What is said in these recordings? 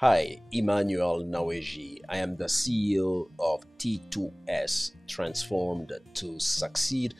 Hi, Emmanuel Naweji. I am the CEO of T2S Transformed to Succeed.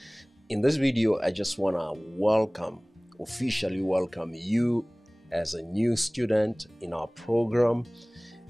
In this video, I just want to welcome, officially welcome you as a new student in our program.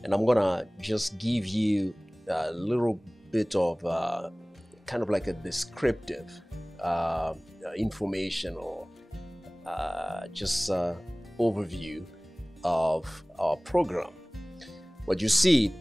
And I'm going to just give you a little bit of uh, kind of like a descriptive uh, information or uh, just uh, overview of our program. What you see,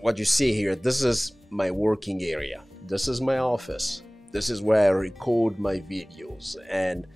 what you see here, this is my working area. This is my office. This is where I record my videos. And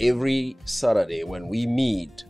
every Saturday when we meet,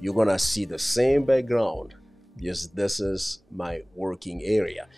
you're gonna see the same background. Yes, this is my working area.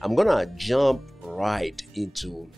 I'm gonna jump right into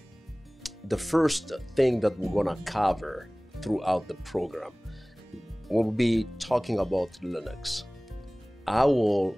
the first thing that we're gonna cover throughout the program we'll be talking about Linux. I will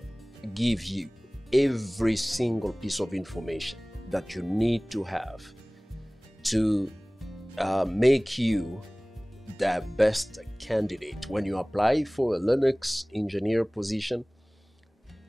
give you every single piece of information that you need to have to uh, make you the best candidate when you apply for a Linux engineer position.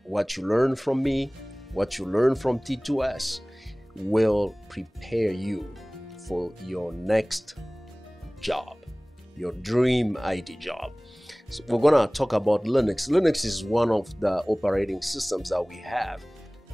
What you learn from me, what you learn from T2S will prepare you for your next job your dream IT job. So we're gonna talk about Linux. Linux is one of the operating systems that we have.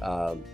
Um,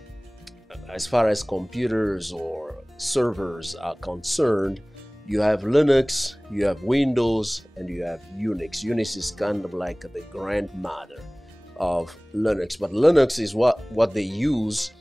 as far as computers or servers are concerned, you have Linux, you have Windows, and you have Unix. Unix is kind of like the grandmother of Linux, but Linux is what what they use,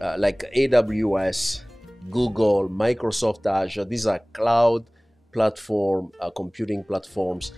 uh, like AWS, Google, Microsoft Azure. These are cloud platform, uh, computing platforms,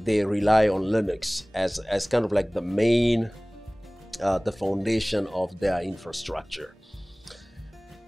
they rely on Linux as, as kind of like the main, uh, the foundation of their infrastructure.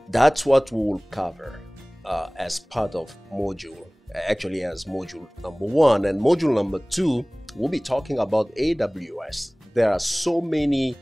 That's what we will cover uh, as part of module, actually as module number one. And module number two, we'll be talking about AWS. There are so many,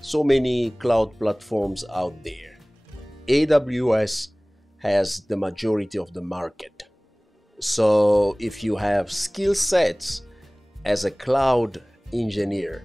so many cloud platforms out there. AWS has the majority of the market. So if you have skill sets as a cloud engineer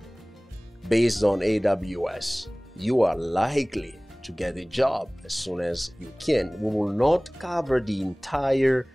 based on AWS, you are likely to get a job as soon as you can. We will not cover the entire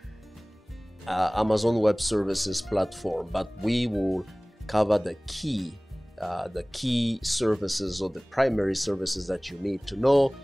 uh, Amazon Web Services platform, but we will cover the key, uh, the key services or the primary services that you need to know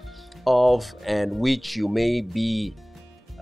of and which you may be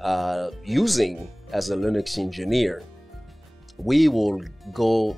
uh, using as a Linux engineer, we will go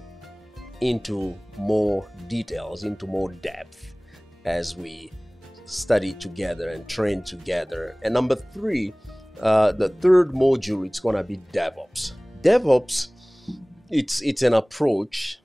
into more details, into more depth as we study together and train together. And number three, uh, the third module, it's going to be DevOps. DevOps, it's it's an approach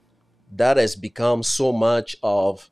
that has become so much of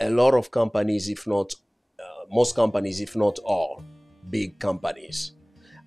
a lot of companies, if not uh, most companies, if not all big companies.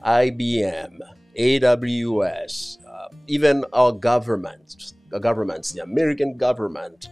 IBM, AWS, uh, even our government, the governments, the American government,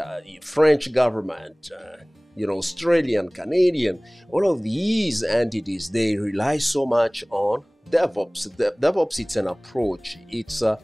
uh, the French government, uh, you know, Australian, Canadian, all of these entities, they rely so much on DevOps. De- DevOps, it's an approach. It's a,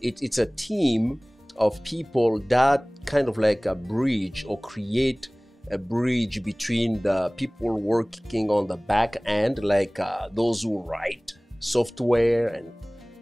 it, it's a team of people that kind of like a bridge or create a bridge between the people working on the back end, like uh, those who write software and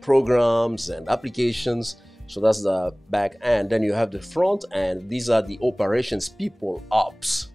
programs and applications. So that's the back end. Then you have the front end. These are the operations people, ops.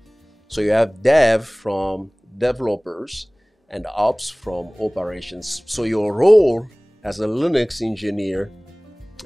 So you have dev from developers and ops from operations. So your role as a Linux engineer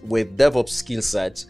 with DevOps skill sets,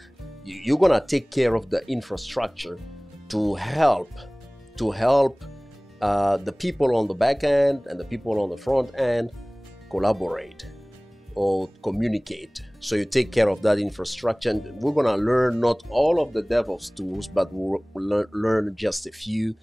you're gonna take care of the infrastructure to help to help uh, the people on the back end and the people on the front end collaborate or communicate. So you take care of that infrastructure. And we're going to learn not all of the DevOps tools, but we'll learn just a few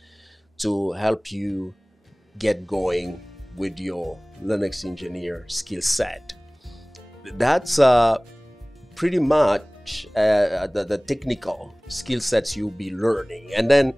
to help you get going with your Linux engineer skill set. That's uh, pretty much uh, the, the technical skill sets you'll be learning. And then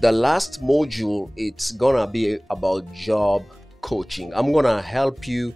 the last module, it's gonna be about job coaching. I'm gonna help you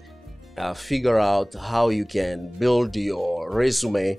uh, figure out how you can build your resume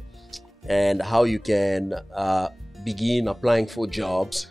and how you can uh, begin applying for jobs.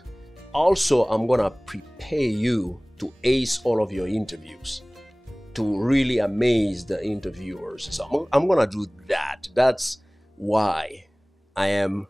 Also, I'm gonna prepare you to ace all of your interviews to really amaze the interviewers. So I'm, I'm gonna do that. That's why I am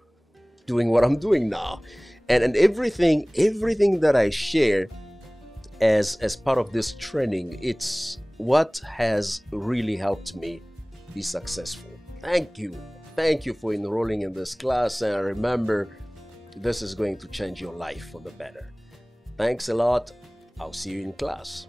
doing what I'm doing now. And and everything everything that I share as as part of this training, it's what has really helped me be successful. Thank you. Thank you for enrolling in this class and remember this is going to change your life for the better. Thanks a lot. I'll see you in class.